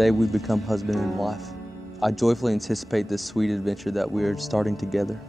today we become husband and wife. I joyfully anticipate this sweet adventure that we are starting together.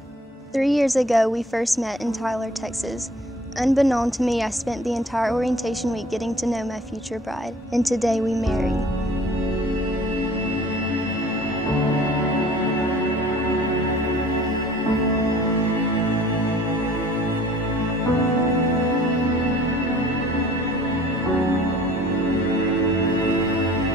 Three years ago, we first met in Tyler, Texas. Unbeknown to me, I spent the entire orientation week getting to know my future bride, and today we marry.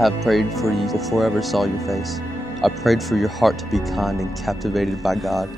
Have prayed for you before I ever saw your face. I prayed for your heart to be kind and captivated by God,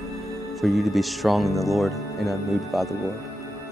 for you to be strong in the Lord and unmoved by the world.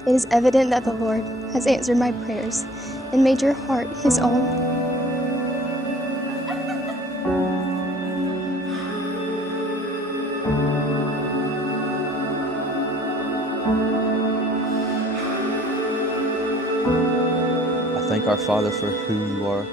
It is evident that the Lord has answered my prayers and made your heart his own. I thank our Father for who you are,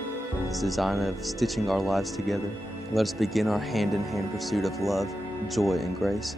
his design of stitching our lives together. Let us begin our hand in hand pursuit of love, joy, and grace.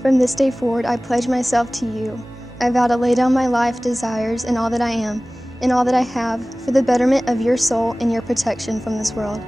From this day forward, I pledge myself to you. I vow to lay down my life, desires, and all that I am, and all that I have, for the betterment of your soul and your protection from this world.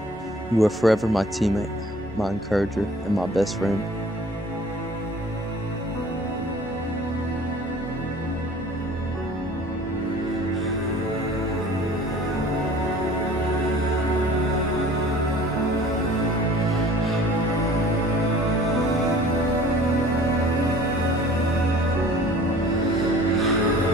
You are forever my teammate, my encourager, and my best friend.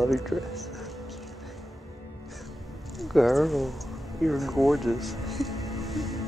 Love your dress. Girl, you're gorgeous.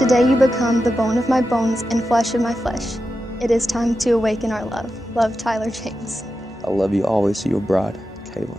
Today you become the bone of my bones and flesh of my flesh. It is time to awaken our love. Love, Tyler James. I love you always, your bride, Kaylyn.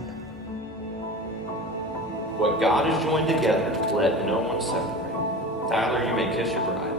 What God has joined together, let no one separate. Tyler, you may kiss your bride.